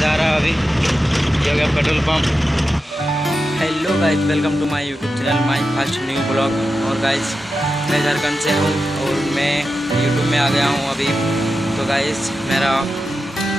जा रहा अभी। ये हो गया petrol pump hello guys welcome to my YouTube channel my first new blog और गाइस मैं झारखंड से हूँ और मैं यूट्यूब में आ गया हूँ अभी। तो गाइस मेरा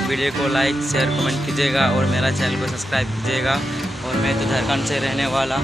वीडियो को लाइक शेयर कमेंट कीजिएगा और मेरा चैनल को सब्सक्राइब कीजिएगा। और मैं तो झारखंड से रहने वाला।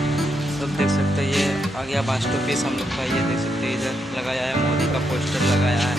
लोग देख सकते हैं, ये आ गया बास्ट ऑफ़िस हम लोग का, ये देख सकते हैं, इधर लगाया है, मोदी का पोस्टर लगाया है,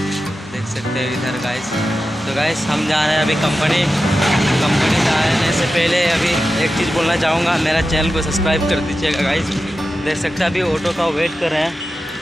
देख सकते हैं इधर गाइस तो गाइस हम जा रहे हैं अभी कंपनी कंपनी जाने से पहले अभी एक चीज़ बोलना चाहूँगा, मेरा चैनल को सब्सक्राइब कर दीजिएगा गाइस देख सकते हैं, अभी ऑटो का वेट कर रहे हैं।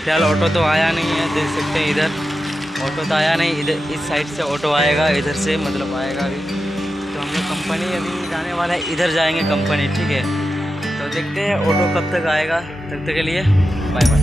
फ़िलहाल ऑटो तो आया नहीं है, देख सकते हैं इधर। ऑटो तो आया नहीं, इधर, इस साइड से ऑटो आएगा, इधर से मतलब आएगा अभी। तो हम लोग कंपनी अभी जाने वाला है, इधर जाएँगे कंपनी ठीक है। तो देखते हैं ऑटो कब तक आएगा तब तक के लिए। बाय बाय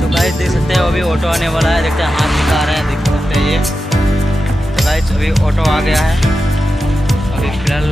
तो गाइस देख सकते हैं अभी ऑटो आने वाला है। देखते हैं हाथ दिखा रहे हैं, देख सकते हैं ये। तो गाइस अभी ऑटो आ गया है। अभी फ़िलहाल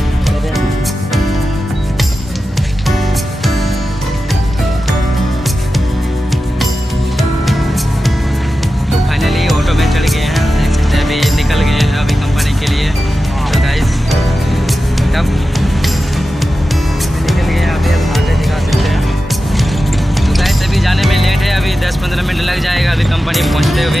पहुँचते हुए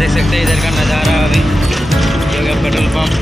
देख सकते हैं इधर का नज़ारा अभी। ये होगा पेट्रोल पम्प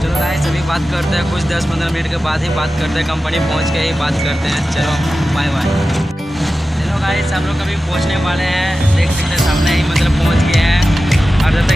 चलो भाई सभी बात करते हैं, कुछ 10-15 मिनट के बाद ही बात करते हैं कंपनी पहुँच के ही बात करते हैं। चलो बाय बाय चलो भाई हम लोग अभी पहुँचने वाले हैं, देख सकते हैं सामने ही मतलब पहुँच गए हैं। और जब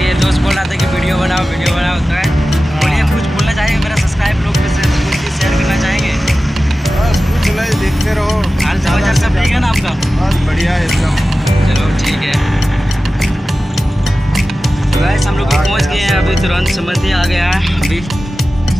पहुँच गए हैं, अभी तुरंत समझ नहीं आ गया है। अभी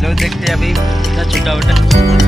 लोग देखते हैं अभी, क्या छुट्टा वुटा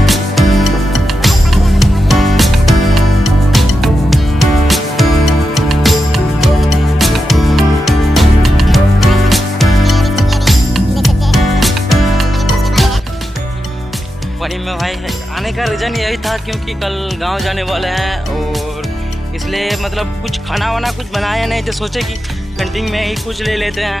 में भाई आने का रीज़न यही था क्योंकि कल गाँव जाने वाले हैं और इसलिए मतलब कुछ खाना वाना कुछ बनाया नहीं तो सोचे कि कंटिंग में ही कुछ ले लेते हैं।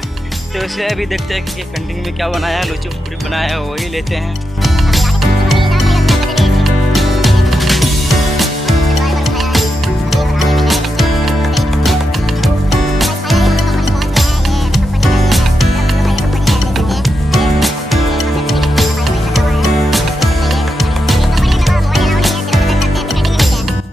तो इसलिए अभी देखते हैं कि कंटिंग में क्या बनाया है। लूची पूरी बनाया है, वही लेते हैं।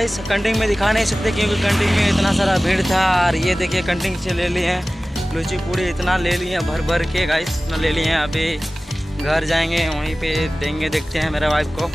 गाइस कंटिंग में दिखा नहीं सकते क्योंकि कंटिंग में इतना सारा भीड़ था और ये देखिए कंटिंग से ले लिए हैं। लूची पूरी इतना ले लिए हैं, भर भर के गाइस इतना ले लिए हैं। अभी घर जाएँगे, वहीं पे देंगे, देखते हैं मेरा वाइफ को।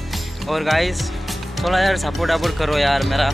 और गाइस थोड़ा यार सपोर्ट अपोर्ट करो यार, मेरा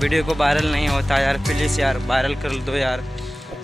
वीडियो को वायरल नहीं होता यार प्लीज़ यार वायरल कर दो यार।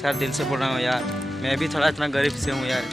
यार दिल से बोल रहा हूँ यार, मैं भी थोड़ा इतना गरीब से हूँ यार,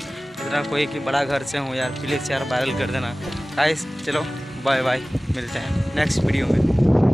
इतना कोई कि बड़ा घर से हूँ यार प्लीज़ यार वायरल कर देना। गाइस चलो बाय बाय मिलते हैं नेक्स्ट वीडियो में।